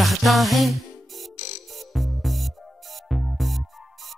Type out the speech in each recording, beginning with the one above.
चाहता है।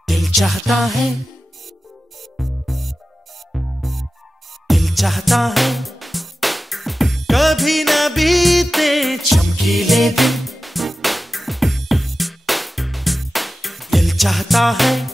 दिल चाहता है। दिल चाहता है। कभी न बीते चमकीले दिन। दिल चाहता है।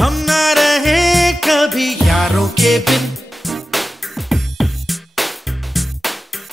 हम ना रहे कभी यारों के बिन।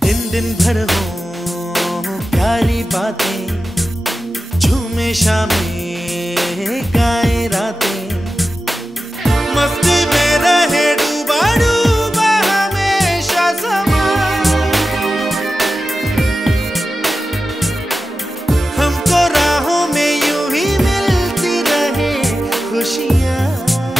दिन दिन भर हो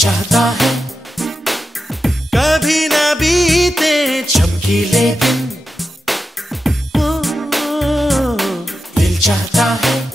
चाहता है। कभी ना बीते चमकीले दिन। दिल चाहता है।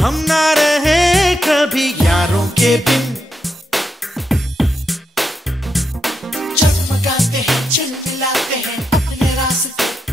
हम ना रहे कभी यारों के बिन। चमकाते हैं, चिलमिलाते हैं अपने रास्ते।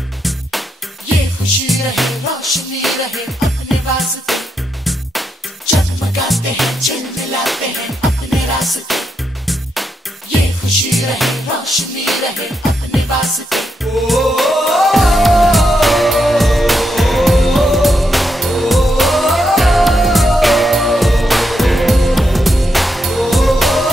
ये खुशी रहे, रोशनी रहे अपने वास्ते। चमकाते हैं हैं अपने रास्ते ये खुशी रहे रोशनी रहे अपने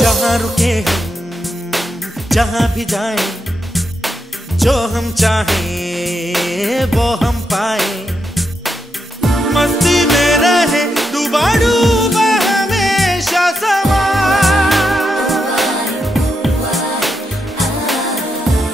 जहाँ रुके जहाँ भी जाए जो हम चाहें वो हम पाए। मस्ती में रहे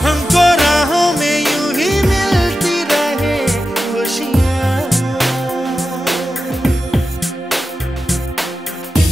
हमको राहों में यूँ ही मिलती रहे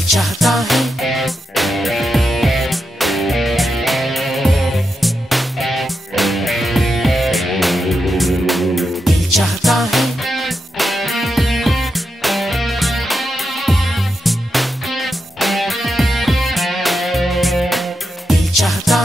चाहता है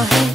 है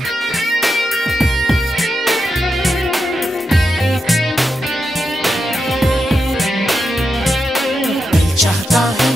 चाहता है।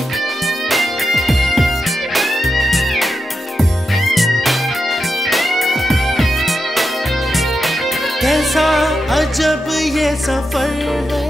कैसा अजब ये सफ़र है।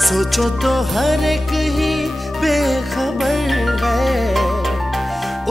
सोचो तो हर एक ही बेखबर है।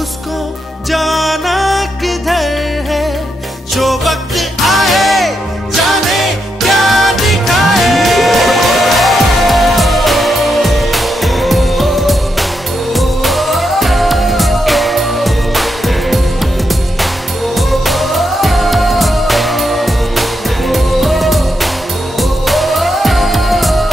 उसको जाना किधर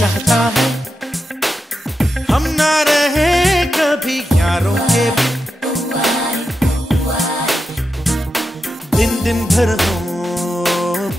चाहता है। हम ना रहे कभी यारों के दिन दिन भर हो,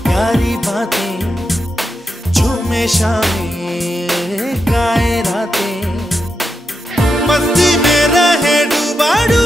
प्यारी बातें, झूमे शामें, गाए रातें। मस्ती में रहे डूबा डूबा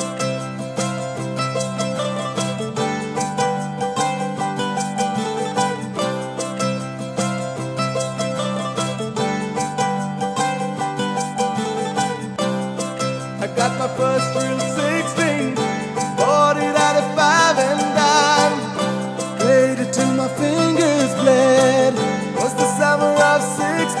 till my fingers bled. Was the summer of 69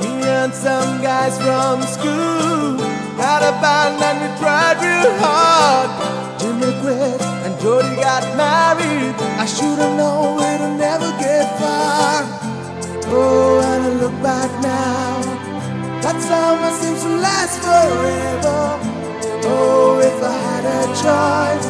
Me and some guys from school Had a band and we tried real hard. Jim quit and Jody got married. I should've known it'll never get far. Oh, and I look back now. That summer seems to last forever. Oh, if I had a choice,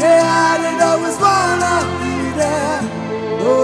yeah, I'd always wanna.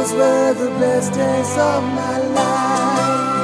Those were the best days of my life.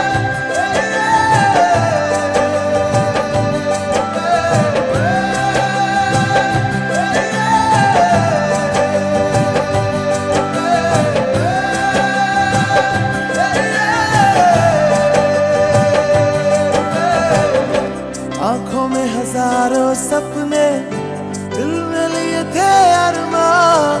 दिल में लिए थे अरमान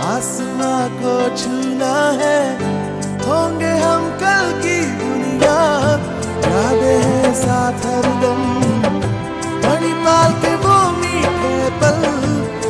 आसमां को छूना है। होंगे हम कल की दुनिया। यादें हैं साथ हरदम मणिपाल के वो मीठे पल,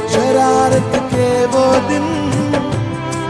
शरारत के वो दिन।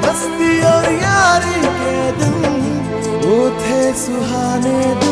मस्ती और यारी के दिन, वो थे सुहाने दिन